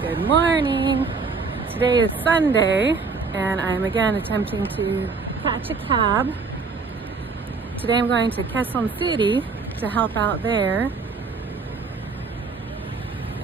Good morning. Today is Sunday and I'm again attempting to catch a cab. Today I'm going to Quezon City to help out there.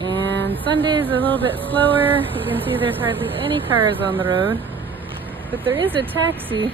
And Sunday is a little bit slower. You can see there's hardly any cars on the road. But there is a taxi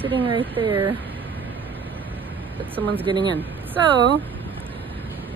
sitting right there that someone's getting in. So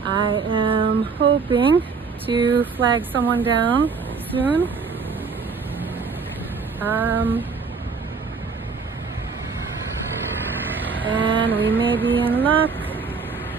I am hoping to flag someone down soon. Um, and we may be in luck.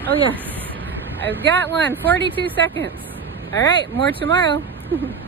Oh yes, I've got one, 42 seconds. All right, more tomorrow.